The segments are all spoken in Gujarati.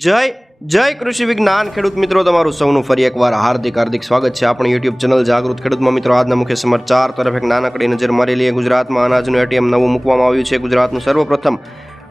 જય જય કૃષિ વિજ્ઞાન ખેડૂત મિત્રો, તમારું સૌનું ફરી એકવાર હાર્દિક હાર્દિક સ્વાગત છે આપણી યુટ્યુબ ચેનલ જાગૃત ખેડૂતમાં. મિત્રો, આજના મુખ્ય સમાચાર તરફ એક નાનકડી નજર મારી લઈએ. ગુજરાતમાં અનાજનું એટીએમ નવું મૂકવામાં આવ્યું છે. ગુજરાતનું સર્વપ્રથમ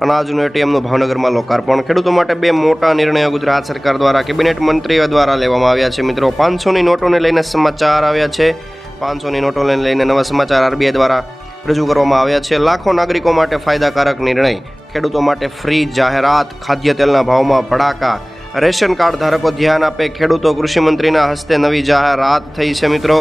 અનાજનું એટીએમનું ભાવનગરમાં લોકાર્પણ. ખેડૂતો માટે બે મોટા નિર્ણયો ગુજરાત સરકાર દ્વારા, કેબિનેટ મંત્રીઓ દ્વારા લેવામાં આવ્યા છે. મિત્રો, પાંચસોની નોટોને લઈને સમાચાર આવ્યા છે. પાંચસોની નોટોને લઈને નવા સમાચાર આરબીઆઈ દ્વારા રજૂ કરવામાં આવ્યા છે. લાખો નાગરિકો માટે ફાયદાકારક નિર્ણય ખેડૂતો માટે ફ્રી જાહેરાત, ખાદ્ય તેલના ભાવમાં ભડાકા. રેશન કાર્ડ ધારકો ધ્યાન આપે, ખેડૂતો કૃષિમંત્રીના હસ્તે નવી જાહેરાત થઈ છે મિત્રો.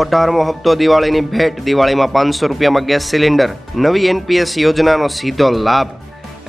અઢારમો હપ્તો દિવાળીની ભેટ, દિવાળીમાં પાંચસો રૂપિયામાં ગેસ સિલિન્ડર. નવી એનપીએસ યોજનાનો સીધો લાભ.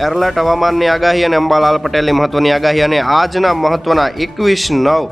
એરલર્ટ હવામાનની આગાહી અને અંબાલાલ પટેલની મહત્વની આગાહી અને આજના મહત્વના એકવીસ નવ,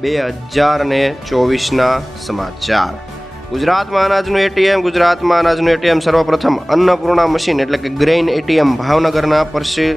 બે હજાર ચોવીસના સમાચાર. ગુજરાતમાં અનાજનું એટીએમ ગુજરાતમાં અનાજનું એટીએમ સર્વપ્રથમ અન્નપૂર્ણા મશીન એટલે કે ગ્રેઇન એટીએમ ભાવનગરના પરસી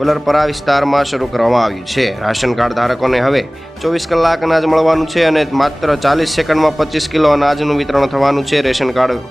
વલરપરા વિસ્તારમાં શરૂ કરવામાં આવ્યું છે. રાશન કાર્ડ ધારકોને હવે ચોવીસ કલાક અનાજ મળવાનું છે અને માત્ર ચાલીસ સેકન્ડમાં પચીસ કિલો અનાજનું વિતરણ થવાનું છે. રેશન કાર્ડ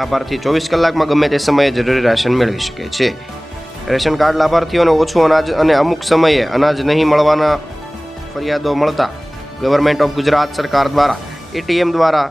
લાભાર્થી ચોવીસ કલાકમાં ગમે તે સમયે જરૂરી રાશન મેળવી શકે છે. રેશન કાર્ડ લાભાર્થીઓને ઓછું અનાજ અને અમુક સમયે અનાજ નહીં મળવાના ફરિયાદો મળતા ગવર્મેન્ટ ઓફ ગુજરાત સરકાર દ્વારા, એટીએમ દ્વારા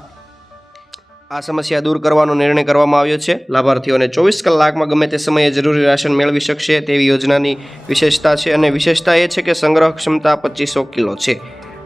આ સમસ્યા દૂર કરવાનો નિર્ણય કરવામાં આવ્યો છે. લાભાર્થીઓને ચોવીસ કલાકમાં ગમે તે સમયે જરૂરી રાશન મેળવી શકશે તેવી યોજનાની વિશેષતા છે અને વિશેષતા એ છે કે સંગ્રહ ક્ષમતા પચીસો કિલો છે.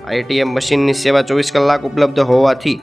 આ એટીએમ મશીનની સેવા ચોવીસ કલાક ઉપલબ્ધ હોવાથી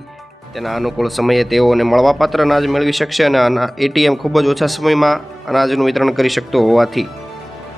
તેના અનુકૂળ સમયે તેઓને મળવાપાત્ર અનાજ મેળવી શકશે અને એટીએમ ખૂબ જ ઓછા સમયમાં અનાજનું વિતરણ કરી શકતું હોવાથી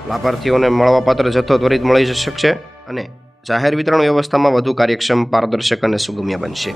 લાભાર્થીઓને મળવાપાત્ર જથ્થો ત્વરિત મળી શકશે અને જાહેર વિતરણ વ્યવસ્થામાં વધુ કાર્યક્ષમ, પારદર્શક અને સુગમ્ય બનશે.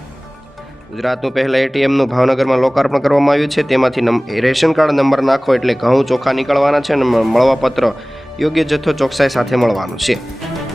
ગુજરાતનું પહેલાં એટીએમનું ભાવનગરમાં લોકાર્પણ કરવામાં આવ્યું છે. તેમાંથી રેશન કાર્ડ નંબર નાખો એટલે ઘઉં ચોખા નીકળવાના છે અને મળવાપત્ર યોગ્ય જથ્થો ચોકસાઈ સાથે મળવાનું છે.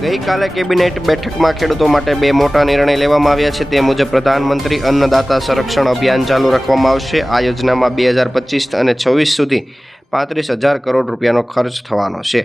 ગઈકાલે કેબિનેટ બેઠકમાં ખેડૂતો માટે બે મોટા નિર્ણય લેવામાં આવ્યા છે. તે મુજબ પ્રધાનમંત્રી અન્નદાતા સંરક્ષણ અભિયાન ચાલુ રાખવામાં આવશે. આ યોજનામાં બે હજાર પચીસ અને છવ્વીસ સુધી પાંત્રીસ હજાર કરોડ રૂપિયાનો ખર્ચ થવાનો છે.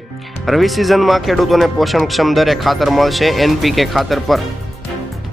રવિ સિઝનમાં ખેડૂતોને પોષણક્ષમ દરે ખાતર મળશે. એનપીકે ખાતર પર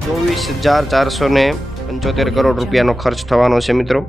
ચોવીસ હજાર ચારસો ને પંચોતેર કરોડ રૂપિયાનો ખર્ચ થવાનો છે, મિત્રો.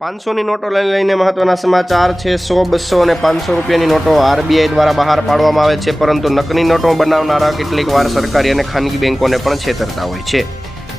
પાંચસોની નોટો લઈ લઈને મહત્વના સમાચાર છે, સો, બસો અને પાંચસો રૂપિયાની નોટો આરબીઆઈ દ્વારા બહાર પાડવામાં આવે છે, પરંતુ નકલી નોટો બનાવનારા કેટલીક વાર સરકારી અને ખાનગી બેંકોને પણ છેતરતા હોય છે.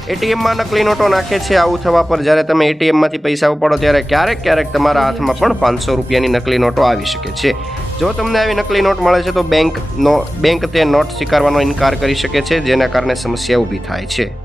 એટીએમમાં નકલી નોટો નાખે છે, આવું થવા પર જ્યારે તમે એટીએમમાંથી પૈસા ઉપાડો ત્યારે ક્યારેક ક્યારેક તમારા હાથમાં પણ પાંચસો રૂપિયાની નકલી નોટો આવી શકે છે. જો તમને આવી નકલી નોટ મળે છે, તો બેંક નો બેંક તે નોટ સ્વીકારવાનો ઇનકાર કરી શકે છે, જેના કારણે સમસ્યા ઊભી થાય છે.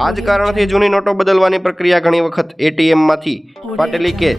આ જ કારણથી જૂની નોટો બદલવાની પ્રક્રિયા ઘણી વખત એટીએમમાંથી ફાટેલી કે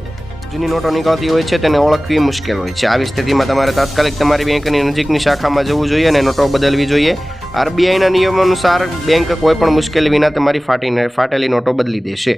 જૂની નોટો નીકળતી હોય છે તેને ઓળખવી મુશ્કેલ હોય છે. આવી સ્થિતિમાં તમારે તાત્કાલિક તમારી બેંકની નજીકની શાખામાં જવું જોઈએ અને નોટો બદલવી જોઈએ. આરબીઆઈના નિયમો અનુસાર બેંક કોઈપણ મુશ્કેલી વિના તમારી ફાટીને ફાટેલી નોટો બદલી દેશે.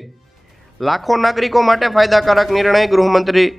લાખો નાગરિકો માટે ફાયદાકારક નિર્ણય ગૃહમંત્રી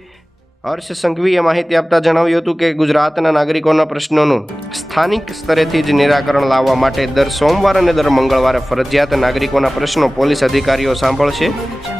હર્ષ સંઘવીએ માહિતી આપતા જણાવ્યું હતું કે ગુજરાતના નાગરિકોના પ્રશ્નોનું સ્થાનિક સ્તરેથી જ નિરાકરણ લાવવા માટે દર સોમવાર અને દર મંગળવારે ફરજિયાત નાગરિકોના પ્રશ્નો પોલીસ અધિકારીઓ સાંભળશે.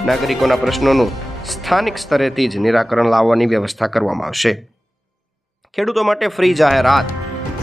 નાગરિકોના પ્રશ્નોનું સ્થાનિક સ્તરેથી જ નિરાકરણ લાવવાની વ્યવસ્થા કરવામાં આવશે. ખેડૂતો માટે ફ્રી જાહેરાત.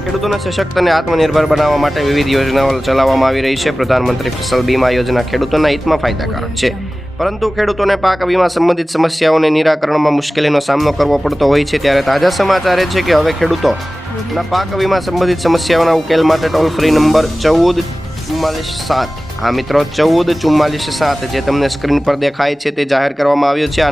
ખેડૂતોને સશક્ત અને આત્મનિર્ભર બનાવવા માટે વિવિધ યોજનાઓ ચલાવવામાં આવી રહી છે. પ્રધાનમંત્રી ફસલ બીમા યોજના ખેડૂતોના હિતમાં ફાયદાકારક છે. પરંતુ ખેડૂતોને પાક વીમા સંબંધિત સમસ્યાઓને નિરાકરણમાં મુશ્કેલીનો સામનો કરવો પડતો હોય છે ત્યારે તાજા સમાચાર એ છે કે હવે ખેડૂતોના પાક વીમા સંબંધિત સમસ્યાઓના ઉકેલ માટે ટોલ ફ્રી નંબર ચૌદ ચુમ્માલીસ સાત. આ મિત્રો, ચૌદ ચુમ્માલીસ સાત જે તમને સ્ક્રીન પર દેખાય છે તે જાહેર કરવામાં આવ્યો છે. આ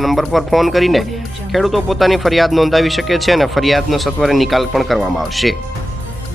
નંબર પર ફોન કરીને ખેડૂતો પોતાની ફરિયાદ નોંધાવી શકે છે અને ફરિયાદનો સત્વરે નિકાલ પણ કરવામાં આવશે.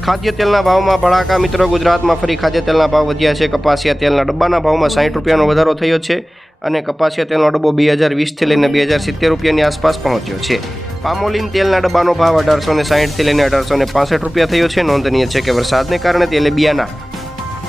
ખાદ્ય તેલના ભાવમાં ભડાકા મિત્રો, ગુજરાતમાં ફરી ખાદ્ય તેલના ભાવ વધ્યા છે. કપાસિયા તેલના ડબ્બાના ભાવમાં સાઠ રૂપિયાનો વધારો થયો છે. અને કપાસિયા તેલનો ડબ્બો બે હજાર વીસથી લઈને બે હજાર સિત્તેર રૂપિયાની આસપાસ પહોંચ્યો છે. પામોલીન તેલના ડબ્બાનો ભાવ અઢારસો ને સાહીઠથી લઈને અઢારસો ને પાસઠ રૂપિયા થયો છે. નોંધનીય છે કે વરસાદને કારણે તેલેબિયાના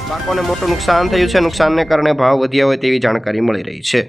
પાકોને મોટું નુકસાન થયું છે. નુકસાનને કારણે ભાવ વધ્યા હોય તેવી જાણકારી મળી રહી છે.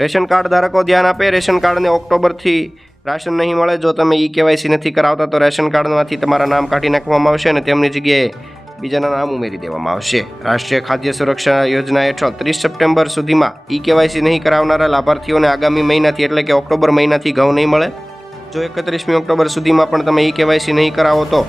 રેશન કાર્ડ ધારકો ધ્યાન આપે. રેશન કાર્ડને ઓક્ટોબરથી રાશન નહીં મળે. જો તમે ઈ કેવાયસી નથી કરાવતા, તો રેશન કાર્ડમાંથી તમારા નામ કાઢી નાખવામાં આવશે અને તેમની જગ્યાએ બીજાના નામ ઉમેરી દેવામાં આવશે. રાષ્ટ્રીય ખાદ્ય સુરક્ષા યોજના હેઠળ ત્રીસ સપ્ટેમ્બર સુધીમાં ઈ કેવાયસી નહીં કરાવનારા લાભાર્થીઓને આગામી મહિનાથી એટલે કે ઓક્ટોબર મહિનાથી ઘઉં નહીં મળે. જો એકત્રીસમી ઓક્ટોબર સુધીમાં પણ તમે ઈ કેવાયસી નહીં કરાવો તો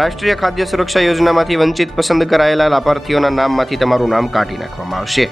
રાષ્ટ્રીય ખાદ્ય સુરક્ષા યોજનામાંથી વંચિત પસંદ કરાયેલા લાભાર્થીઓના નામમાંથી તમારું નામ કાઢી નાખવામાં આવશે.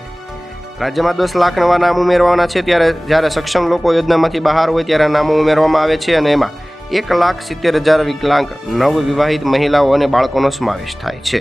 રાજ્યમાં દસ લાખ નવા નામ ઉમેરવાના છે ત્યારે જ્યારે સક્ષમ લોકો યોજનામાંથી બહાર હોય ત્યારે નામો ઉમેરવામાં આવે છે અને એમાં એક લાખ સિત્તેર હજાર વિકલાંગ નવ વિવાહિત મહિલાઓ અને બાળકોનો સમાવેશ થાય છે.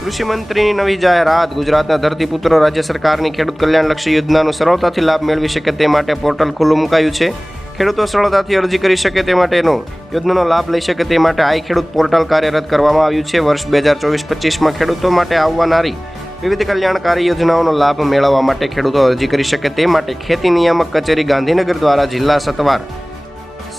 કૃષિ મંત્રીની નવી જાહેરાત, ગુજરાતના ધરતીપુત્રો રાજ્ય સરકારની ખેડૂત કલ્યાણલક્ષી યોજનાનો સરળતાથી લાભ મેળવી શકે તે માટે પોર્ટલ ખુલ્લું મુકાયું છે. ખેડૂતો સરળતાથી અરજી કરી શકે તે માટેનો યોજનાનો લાભ લઈ શકે તે માટે આઈ ખેડૂત પોર્ટલ કાર્યરત કરવામાં આવ્યું છે. વર્ષ બે હજાર ચોવીસ પચીસમાં ખેડૂતો માટે આવનારી વિવિધ કલ્યાણકારી યોજનાઓનો લાભ મેળવવા માટે ખેડૂતો અરજી કરી શકે તે માટે ખેતી નિયામક કચેરી ગાંધીનગર દ્વારા જિલ્લા સત્વાર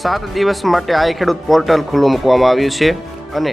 સાત દિવસ માટે આ ખેડૂત પોર્ટલ ખુલ્લું મૂકવામાં આવ્યું છે અને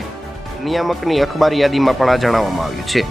નિયામકની અખબાર યાદીમાં પણ આ જણાવવામાં આવ્યું છે.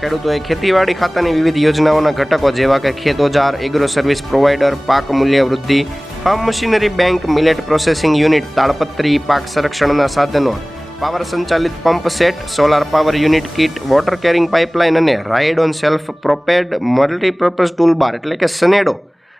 ખેડૂતોએ ખેતીવાડી ખાતાની વિવિધ યોજનાઓના ઘટકો જેવા કે ખેત ઓજાર, એગ્રો સર્વિસ પ્રોવાઈડર પાક મૂલ્ય વૃદ્ધિ, farm machinery bank, millet processing unit તાળપત્રી પાક સંરક્ષણના સાધનો, પાવર સંચાલિત pump set, solar power unit kit, water carrying pipeline અને ride on self propelled multipurpose toolbar એટલે કે સનેડો.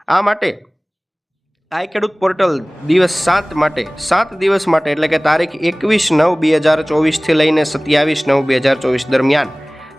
આ માટે આઈ ખેડૂત પોર્ટલ દિવસ સાત માટે, સાત દિવસ માટે એટલે કે તારીખ એકવીસ નવ બે હજાર ચોવીસથી લઈને સત્યાવીસ નવ બે હજાર ચોવીસ દરમિયાન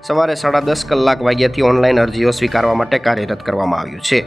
સવારે સાડા દસ કલાક વાગ્યાથી ઓનલાઈન અરજીઓ સ્વીકારવા માટે કાર્યરત કરવામાં આવ્યું છે.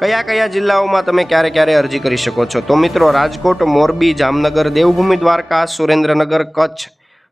કયા કયા જિલ્લાઓમાં તમે ક્યારે ક્યારે અરજી કરી શકો છો? તો મિત્રો, રાજકોટ, મોરબી, જામનગર, દેવભૂમિ, દ્વારકા, સુરેન્દ્રનગર, કચ્છ,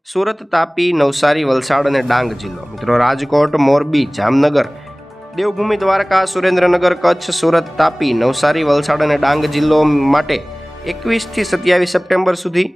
સુરત, તાપી, નવસારી, વલસાડ અને ડાંગ જિલ્લો. મિત્રો, રાજકોટ, મોરબી, જામનગર દેવભૂમિ દ્વારકા સુરેન્દ્રનગર કચ્છ સુરત તાપી નવસારી વલસાડ અને ડાંગ જિલ્લો માટે એકવીસથી સત્યાવીસ સપ્ટેમ્બર સુધી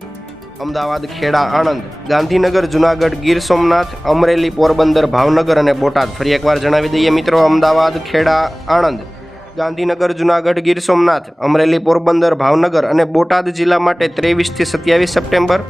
અમદાવાદ, ખેડા, આણંદ, ગાંધીનગર, જુનાગઢ, ગીર સોમનાથ, અમરેલી, પોરબંદર, ભાવનગર અને બોટાદ. ફરી એકવાર જણાવી દઈએ મિત્રો, અમદાવાદ, ખેડા, આણંદ, ગાંધીનગર, જુનાગઢ, ગીર સોમનાથ, અમરેલી, પોરબંદર, ભાવનગર અને બોટાદ જિલ્લા માટે ત્રેવીસથી સત્યાવીસ સપ્ટેમ્બર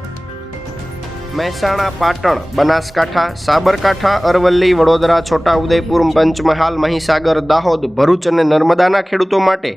મહેસાણા, પાટણ, બનાસકાંઠા, સાબરકાંઠા, અરવલ્લી, વડોદરા છોટા ઉદયપુર પંચમહાલ, મહીસાગર, દાહોદ, ભરૂચ અને નર્મદાના ખેડૂતો માટે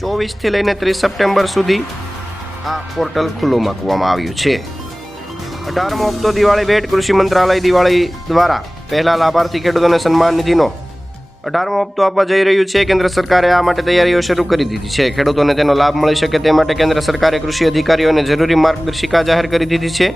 ચોવીસથી લઈને ત્રીસ સપ્ટેમ્બર સુધી આ પોર્ટલ ખુલ્લું મૂકવામાં આવ્યું છે. અઢારમો હપ્તો દિવાળી ભેટ કૃષિ મંત્રાલય દિવાળી દ્વારા પહેલા લાભાર્થી ખેડૂતોને સન્માન નિધિનો. અઢારમો હપ્તો આપવા જઈ રહ્યું છે. કેન્દ્ર સરકારે આ માટે તૈયારીઓ શરૂ કરી દીધી છે. ખેડૂતોને તેનો લાભ મળી શકે તે માટે કેન્દ્ર સરકારે કૃષિ અધિકારીઓને જરૂરી માર્ગદર્શિકા જાહેર કરી દીધી છે.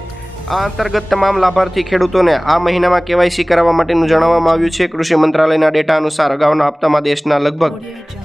આ અંતર્ગત તમામ લાભાર્થી ખેડૂતોને આ મહિનામાં કેવાયસી કરાવવા માટેનું જણાવવામાં આવ્યું છે. કૃષિ મંત્રાલયના ડેટા અનુસાર અગાઉના હપ્તામાં દેશના લગભગ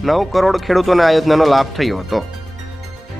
નવ કરોડ ખેડૂતોને આ યોજનાનો લાભ થયો હતો.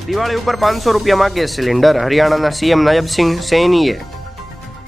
દિવાળી ઉપર પાંચસો રૂપિયામાં ગેસ સિલિન્ડર. હરિયાણાના સીએમ નાયબસિંહ સૈનીએ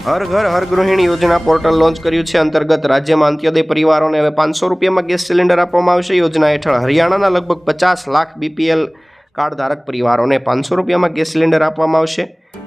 હર ઘર હર ગૃહિણી યોજના પોર્ટલ લોન્ચ કર્યું છે. અંતર્ગત રાજ્યમાં અંત્યોદય પરિવારોને હવે પાંચસો રૂપિયામાં ગેસ સિલિન્ડર આપવામાં આવશે. યોજના હેઠળ હરિયાણાના લગભગ પચાસ લાખ બીપીએલ કાર્ડ ધારક પરિવારોને પાંચસો રૂપિયામાં ગેસ સિલિન્ડર આપવામાં આવશે.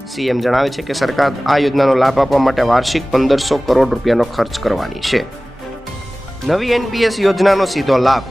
સીએમ જણાવે છે કે સરકાર આ યોજનાનો લાભ આપવા માટે વાર્ષિક પંદરસો કરોડ રૂપિયાનો ખર્ચ કરવાની છે. નવી એનપીએસ યોજનાનો સીધો લાભ.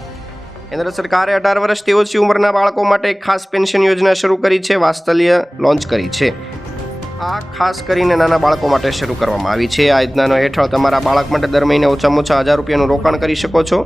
કેન્દ્ર સરકારે અઢાર વર્ષથી ઓછી ઉંમરના બાળકો માટે એક ખાસ પેન્શન યોજના શરૂ કરી છે, વાસ્તલ્ય લોન્ચ કરી છે. આ ખાસ કરીને નાના બાળકો માટે શરૂ કરવામાં આવી છે. આ યોજનાનો હેઠળ તમારા બાળક માટે દર મહિને ઓછામાં ઓછા હજાર રૂપિયાનું રોકાણ કરી શકો છો.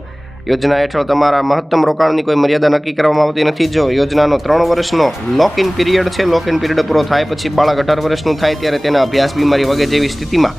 યોજના હેઠળ તમારા મહત્તમ રોકાણની કોઈ મર્યાદા નક્કી કરવામાં આવતી નથી. જો યોજનાનો ત્રણ વર્ષનો લોક ઇન પીરિયડ છે લોક ઇન પીરિયડ પૂરો થાય પછી બાળક અઢાર વર્ષનું થાય ત્યારે તેના અભ્યાસ બીમારી વગેરે જેવી સ્થિતિમાં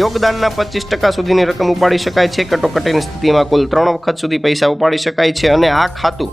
યોગદાનના પચીસ ટકા સુધીની રકમ ઉપાડી શકાય છે. કટોકટીની સ્થિતિમાં કુલ ત્રણ વખત સુધી પૈસા ઉપાડી શકાય છે અને આ ખાતું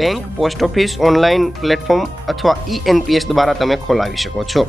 bank, post office, online platform અથવા ઈએનપીએસ દ્વારા તમે ખોલાવી શકો છો.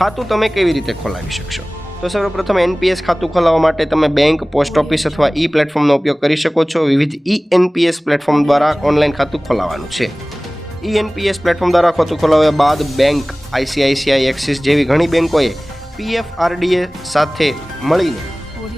ખાતું તમે કેવી રીતે ખોલાવી શકશો? તો સર્વપ્રથમ એનપીએસ ખાતું ખોલાવવા માટે તમે બેંક, પોસ્ટ ઓફિસ અથવા ઈ પ્લેટફોર્મનો ઉપયોગ કરી શકો છો. વિવિધ ઈ એનપીએસ પ્લેટફોર્મ દ્વારા ઓનલાઈન ખાતું ખોલાવવાનું છે. ઈ એનપીએસ પ્લેટફોર્મ દ્વારા ખાતું ખોલાવ્યા બાદ બેંક આઈસીઆઈસીઆઈ એક્સિસ જેવી ઘણી બેંકોએ પીએફ આરડીએ સાથે મળીને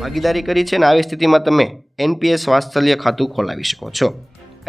ભાગીદારી કરી છે અને આવી સ્થિતિમાં તમે એનપીએસ વાત્સલ્ય ખાતું ખોલાવી શકો છો.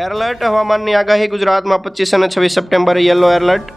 એરલર્ટ હવામાનની આગાહી ગુજરાતમાં પચીસ અને છવ્વીસ સપ્ટેમ્બરે યલો એલર્ટ.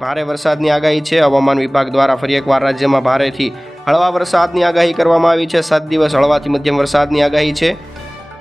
ભારે વરસાદની આગાહી છે. હવામાન વિભાગ દ્વારા ફરી એકવાર રાજ્યમાં ભારેથી હળવા વરસાદની આગાહી કરવામાં આવી છે. સાત દિવસ હળવાથી મધ્યમ વરસાદની આગાહી છે.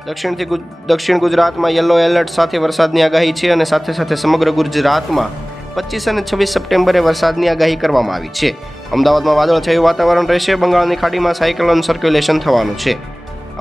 દક્ષિણથી દક્ષિણ ગુજરાતમાં યલો એલર્ટ સાથે વરસાદની આગાહી છે અને સાથે સાથે સમગ્ર ગુજરાતમાં પચીસ અને છવ્વીસ સપ્ટેમ્બરે વરસાદની આગાહી કરવામાં આવી છે. અમદાવાદમાં વાદળછાયું વાતાવરણ રહેશે. બંગાળની ખાડીમાં સાયકલોન સર્ક્યુલેશન થવાનું છે.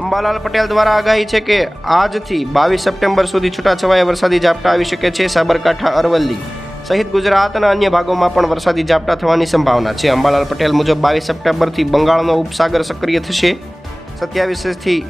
અંબાલાલ પટેલ દ્વારા આગાહી છે કે આજથી બાવીસ સપ્ટેમ્બર સુધી છૂટાછવાયા વરસાદી ઝાપટા આવી શકે છે. સાબરકાંઠા અરવલ્લી સહિત ગુજરાતના અન્ય ભાગોમાં પણ વરસાદી ઝાપટા થવાની સંભાવના છે. અંબાલાલ પટેલ મુજબ બાવીસ સપ્ટેમ્બરથી બંગાળનો ઉપસાગર સક્રિય થશે. સત્યાવીસથી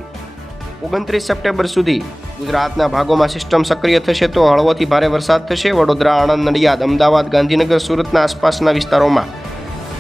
ઓગણત્રીસ સપ્ટેમ્બર સુધી ગુજરાતના ભાગોમાં સિસ્ટમ સક્રિય થશે તો હળવોથી ભારે વરસાદ થશે. વડોદરા, આણંદ, નડિયાદ, અમદાવાદ, ગાંધીનગર, સુરતના આસપાસના વિસ્તારોમાં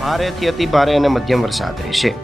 ભારેથી અતિ ભારે અને મધ્યમ વરસાદ રહેશે.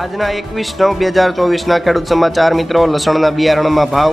આજના એકવીસ નવ બે હજાર ચોવીસના ખેડૂત સમાચાર મિત્રો, લસણના બિયારણમાં ભાવ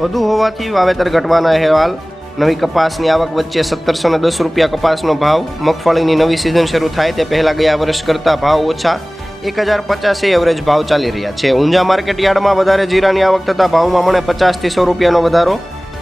વધુ હોવાથી વાવેતર ઘટવાના અહેવાલ નવી કપાસની આવક વચ્ચે સત્તરસો ને દસ રૂપિયા કપાસનો ભાવ. મગફળીની નવી સિઝન શરૂ થાય તે પહેલાં ગયા વર્ષ કરતાં ભાવ ઓછા. એક હજાર પચાસે એવરેજ ભાવ ચાલી રહ્યા છે. ઊંઝા માર્કેટ યાર્ડમાં વધારે જીરાની આવક થતાં ભાવમાં મળે પચાસથી સો રૂપિયાનો વધારો.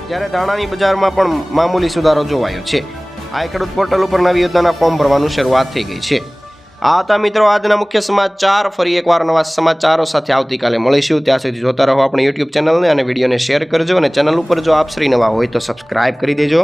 જ્યારે ધાણાની બજારમાં પણ મામૂલી સુધારો જોવાયો છે. આ ખેડૂત પોર્ટલ ઉપર નવી યોજનાના ફોર્મ ભરવાનું શરૂઆત થઈ ગઈ છે. આ હતા મિત્રો, આજના મુખ્ય સમાચાર. ફરી એકવાર નવા સમાચારો સાથે આવતીકાલે મળીશું. ત્યાં સુધી જોતા રહો આપણી યુટ્યુબ ચેનલને અને વિડીયોને શેર કરજો અને ચેનલ ઉપર જો આપ શ્રી નવા હોય તો સબસ્ક્રાઇબ કરી દેજો.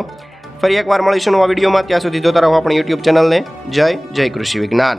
ફરી એકવાર મળીશું નવા વિડીયોમાં. ત્યાં સુધી જોતા રહો આપણી યુટ્યુબ ચેનલને. જય જય કૃષિ વિજ્ઞાન.